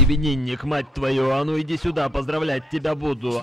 Именинник, мать твою, а ну иди сюда, поздравлять тебя буду.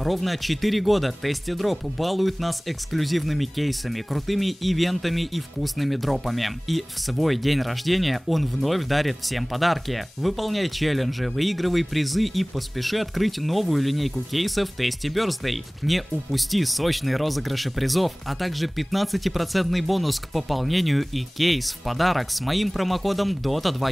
Ровно 4 года Tasty Drop балует нас эксклюзивными кейсами, крутыми ивентами и вкусными дропами. И в свой день рождения он вновь дарит всем подарки. Выполняй челленджи, выигрывай призы и поспеши открыть новую линейку кейсов Tasty Birthday. Не упусти сочные розыгрыши призов, а также 15% бонус к пополнению и кейс в подарок с моим промокодом Dota 2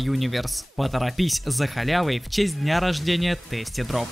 Universe. Поторопись за халявой в честь дня рождения Tasty Drop.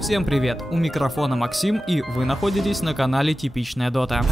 Всем привет, у микрофона Максим и вы находитесь на канале Типичная Дота.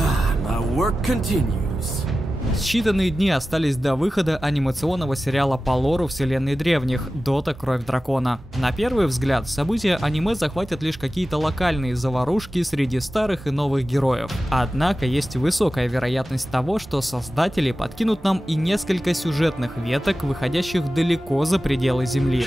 Считанные дни остались до выхода анимационного сериала по лору вселенной древних «Дота. Кровь дракона». На первый взгляд, события аниме захватят лишь какие-то локальные заварушки среди старых и новых героев. Однако есть высокая вероятность того, что создатели подкинут нам и несколько сюжетных веток, выходящих далеко за пределы Земли.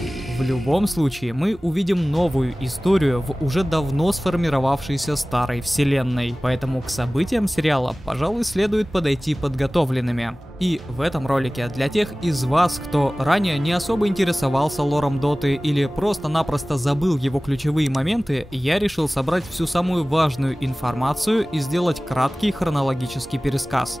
В любом случае, мы увидим новую историю в уже давно сформировавшейся старой вселенной, поэтому к событиям сериала, пожалуй, следует подойти подготовленными. И в этом ролике для тех из вас, кто ранее не особо интересовался лором Доты или просто-напросто забыл его ключевые моменты, я решил собрать всю самую важную информацию и сделать краткий хронологический пересказ.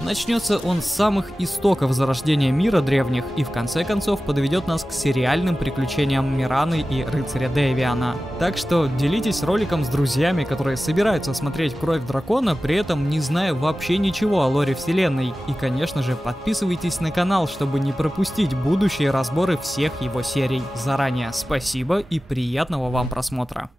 Начнется он с самых истоков зарождения мира древних и в конце концов подведет нас к сериальным приключениям Мираны и рыцаря Дэвиана. Так что делитесь роликом с друзьями, которые собираются смотреть Кровь Дракона, при этом не зная вообще ничего о лоре вселенной. И конечно же подписывайтесь на канал, чтобы не пропустить будущие разборы всех его серий. Заранее спасибо и приятного вам просмотра.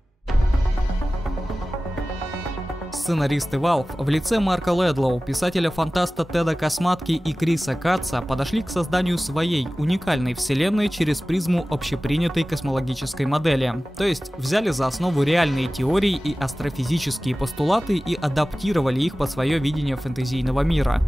Сценаристы Valve в лице Марка Ледлоу, писателя-фантаста Теда Косматки и Криса Катца подошли к созданию своей уникальной вселенной через призму общепринятой космологической модели. То есть взяли за основу реальные теории и астрофизические постулаты и адаптировали их под свое видение фэнтезийного мира.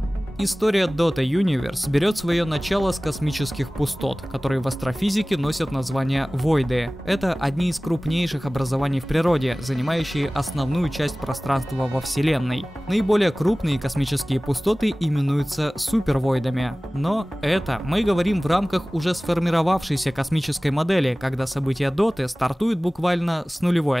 История Dota Universe берет свое начало с космических пустот, которые в астрофизике носят название Войды. Это одни из крупнейших образований в природе, занимающие основную часть пространства во Вселенной. Наиболее крупные космические пустоты именуются супервойдами. Но это мы говорим в рамках уже сформировавшейся космической модели, когда события Доты стартуют буквально с нулевой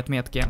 отметки.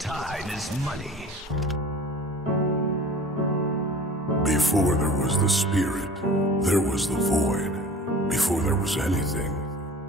Time is money. Before there was the Spirit, there was the Void. Before there was anything,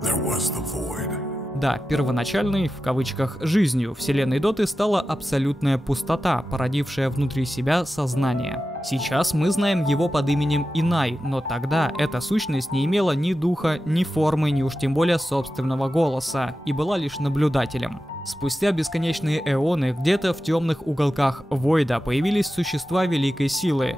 there was the Void. Да, первоначальной, в кавычках, жизнью вселенной Доты стала абсолютная пустота, породившая внутри себя сознание. Сейчас мы знаем его под именем Инай, но тогда эта сущность не имела ни духа, ни формы, ни уж тем более собственного голоса, и была лишь наблюдателем. Спустя бесконечные эоны, где-то в темных уголках Войда появились существа великой силы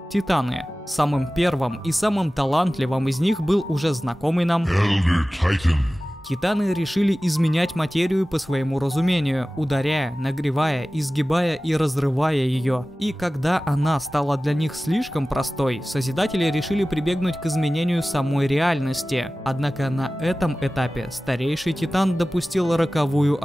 – Титаны. Самым первым и самым талантливым из них был уже знакомый нам Elder Titan. Титаны решили изменять материю по своему разумению, ударяя, нагревая, изгибая и разрывая ее. И когда она стала для них слишком простой, Созидатели решили прибегнуть к изменению самой реальности. Однако на этом этапе старейший Титан допустил роковую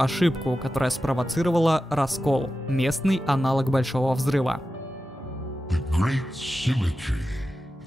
ошибку, которая спровоцировала раскол, местный аналог Большого Взрыва. The great symmetry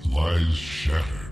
lies shattered.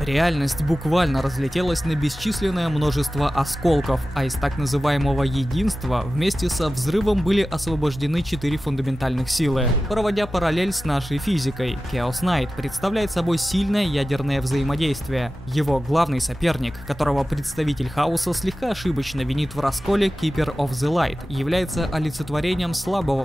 Реальность буквально разлетелась на бесчисленное множество осколков, а из так называемого единства вместе со взрывом были освобождены четыре фундаментальных силы. Проводя параллель с нашей физикой, Chaos Knight представляет собой сильное ядерное взаимодействие. Его главный соперник, которого представитель хаоса слегка ошибочно винит в расколе Keeper of the Light, является олицетворением слабого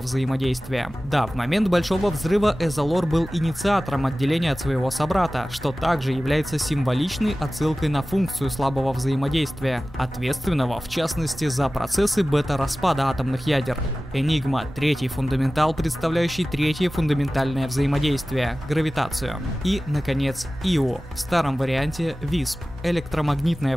взаимодействия. Да, в момент большого взрыва Эзолор был инициатором отделения от своего собрата, что также является символичной отсылкой на функцию слабого взаимодействия, ответственного в частности за процессы бета-распада атомных ядер. Энигма – третий фундаментал, представляющий третье фундаментальное взаимодействие – гравитацию. И, наконец, Ио, в старом варианте ВИСП – электромагнитное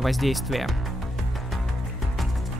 воздействие.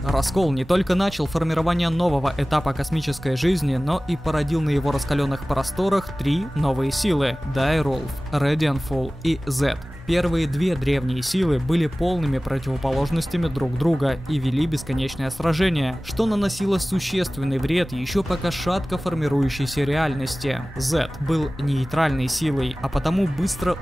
Раскол не только начал формирование нового этапа космической жизни, но и породил на его раскаленных просторах три новые силы – Дайролф, Radiantfall и Z. Первые две древние силы были полными противоположностями друг друга и вели бесконечное сражение, что наносило существенный вред еще пока шатко формирующейся реальности. Z был нейтральной силой, а потому быстро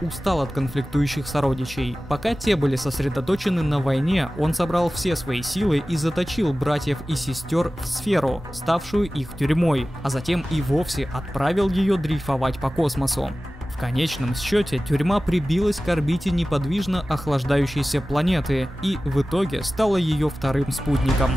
устал от конфликтующих сородичей. Пока те были сосредоточены на войне, он собрал все свои силы и заточил братьев и сестер в сферу, ставшую их тюрьмой, а затем и вовсе отправил ее дрейфовать по космосу. В конечном счете тюрьма прибилась к орбите неподвижно охлаждающейся планеты и в итоге стала ее вторым спутником.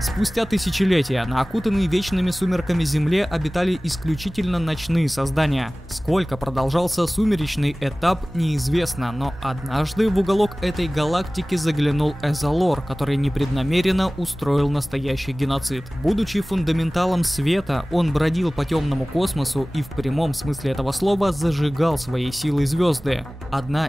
Спустя тысячелетия на окутанной вечными сумерками Земле обитали исключительно ночные создания. Сколько продолжался сумеречный этап, неизвестно, но однажды в уголок этой галактики заглянул Эзолор, который непреднамеренно устроил настоящий геноцид. Будучи фундаменталом света, он бродил по темному космосу и в прямом смысле этого слова зажигал своей силой звезды. Одна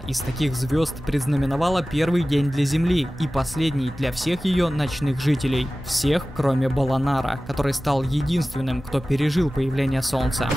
из таких звезд предзнаменовала первый день для Земли и последний для всех ее ночных жителей всех, кроме Баланара, который стал единственным, кто пережил появление Солнца.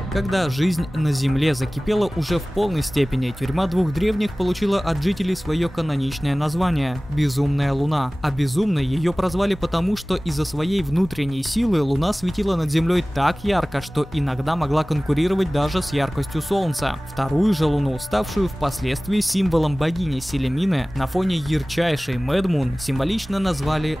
Когда жизнь на Земле закипела уже в полной степени, тюрьма двух древних получила от жителей свое каноничное название – Безумная Луна. А безумной ее прозвали потому, что из-за своей внутренней силы Луна светила над Землей так ярко, что иногда могла конкурировать даже с яркостью Солнца. Вторую же Луну, ставшую впоследствии символом богини Селемины, на фоне ярчайшей Мэдмун символично назвали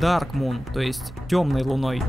Moon, то есть темной Луной.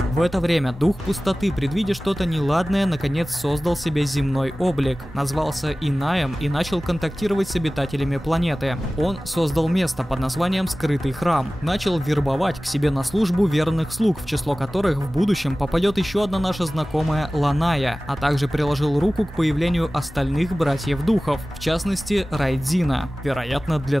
В это время дух пустоты, предвидя что-то неладное, наконец создал себе земной облик, назвался Инаем и начал контактировать с обитателями планеты. Он создал место под названием Скрытый Храм, начал вербовать к себе на службу верных слуг, в число которых в будущем попадет еще одна наша знакомая Ланая, а также приложил руку к появлению остальных братьев духов, в частности Райдзина, вероятно для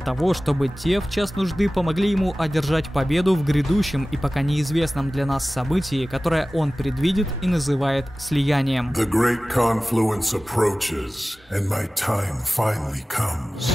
того, чтобы те в час нужды помогли ему одержать победу в грядущем и пока неизвестном для нас событии, которое он предвидит и называет слиянием. The great confluence approaches, and my time finally comes.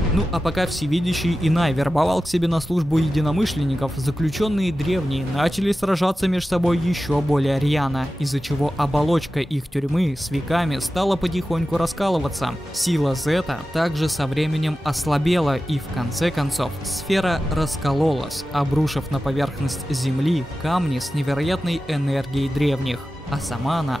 Ну а пока всевидящий Инай вербовал к себе на службу единомышленников, заключенные древние начали сражаться между собой еще более рьяно, из-за чего оболочка их тюрьмы с веками стала потихоньку раскалываться. Сила Зета также со временем ослабела и в конце концов сфера раскололась, обрушив на поверхность Земли камни с невероятной энергией древних а сама она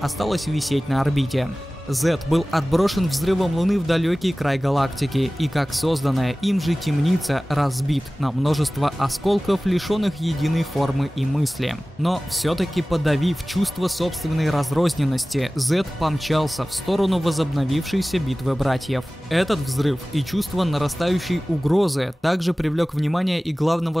осталась висеть на орбите. Z был отброшен взрывом Луны в далекий край галактики, и как созданная им же темница разбит на множество осколков, лишенных единой формы и мысли. Но все-таки подавив чувство собственной разрозненности, Z помчался в сторону возобновившейся битвы братьев. Этот взрыв и чувство нарастающей угрозы также привлек внимание и главного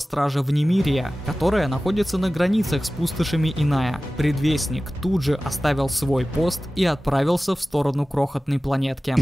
стража Внемирия, которая находится на границах с пустошами Иная. Предвестник тут же оставил свой пост и отправился в сторону крохотной планетки.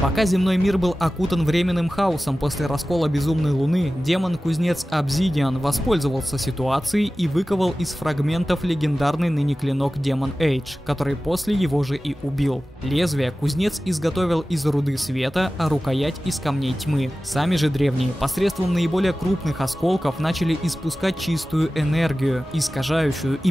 Пока земной мир был окутан временным хаосом после раскола безумной луны, демон-кузнец Обзидиан воспользовался ситуацией и выковал из фрагментов легендарный ныне клинок Демон Эйдж, который после его же и убил. Лезвие кузнец изготовил из руды света, а рукоять из камней тьмы. Сами же древние посредством наиболее крупных осколков начали испускать чистую энергию, искажающую и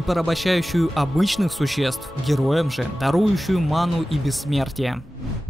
порабощающую обычных существ, героям же дарующую ману и бессмертие.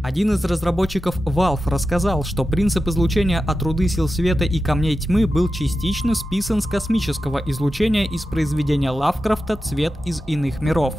Один из разработчиков Valve рассказал, что принцип излучения от руды сил света и камней тьмы был частично списан с космического излучения из произведения Лавкрафта «Цвет из иных миров».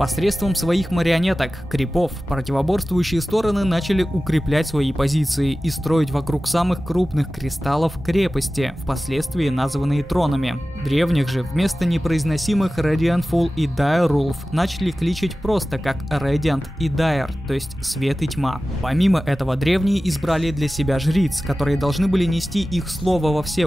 Посредством своих марионеток, крипов, противоборствующие стороны начали укреплять свои позиции и строить вокруг самых крупных кристаллов крепости, впоследствии названные тронами. Древних же вместо непроизносимых Radiant Full и Dire Rulf начали кличить просто как Radiant и Dire, то есть свет и тьма. Помимо этого, древние избрали для себя жриц, которые должны были нести их слово во все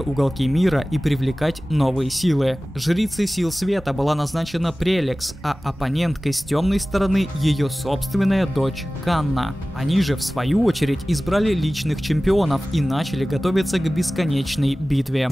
уголки мира и привлекать новые силы. Жрицей сил света была назначена Прелекс, а оппоненткой с темной стороны ее собственная дочь Канна. Они же в свою очередь избрали личных чемпионов и начали готовиться к бесконечной битве.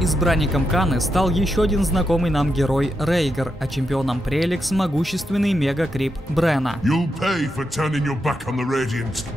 Избранником Каны стал еще один знакомый нам герой Рейгер, а чемпионом Преликс могущественный мега-крип Брена.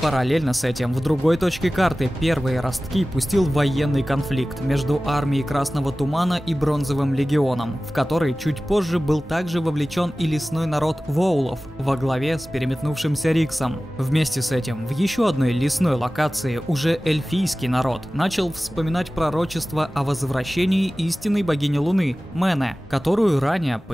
Параллельно с этим, в другой точке карты первые ростки пустил военный конфликт между армией Красного Тумана и Бронзовым Легионом, в который чуть позже был также вовлечен и лесной народ Воулов во главе с переметнувшимся Риксом. Вместе с этим, в еще одной лесной локации уже эльфийский народ начал вспоминать пророчество о возвращении истинной богини Луны, Мене, которую ранее, по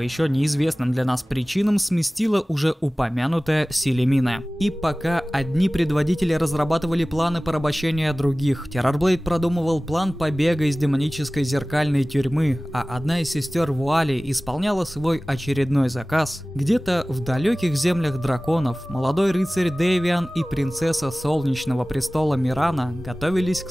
еще неизвестным для нас причинам, сместила уже упомянутая Силимина. И пока одни предводители разрабатывали планы порабощения других, Террорблейд продумывал план побега из демонической зеркальной тюрьмы, а одна из сестер Вуали исполняла свой очередной заказ. Где-то в далеких землях драконов молодой рыцарь Дэвиан и принцесса Солнечного престола Мирана готовились к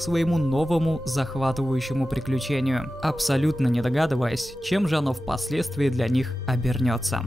своему новому захватывающему приключению абсолютно не догадываясь, чем же оно впоследствии для них обернется.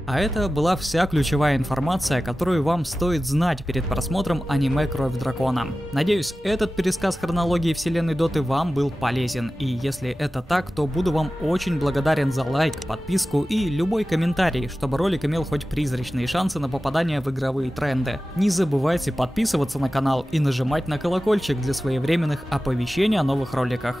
А это была вся ключевая информация, которую вам стоит знать перед просмотром аниме «Кровь дракона». Надеюсь, этот пересказ хронологии вселенной Доты вам был полезен, и если это так, то буду вам очень благодарен за лайк, подписку и любой комментарий, чтобы ролик имел хоть призрачные шансы на попадание в игровые тренды. Не забывайте подписываться на канал и нажимать на колокольчик для своевременных оповещений о новых роликах.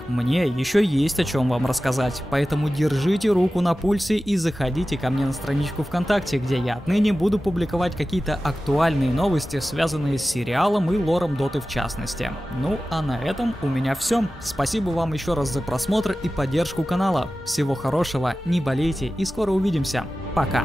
Мне еще есть о чем вам рассказать, поэтому держите руку на пульсе и заходите ко мне на страничку ВКонтакте ВКонтакте, где я отныне буду публиковать какие-то актуальные новости, связанные с сериалом и лором Доты в частности. Ну а на этом у меня все. Спасибо вам еще раз за просмотр и поддержку канала. Всего хорошего, не болейте и скоро увидимся. Пока.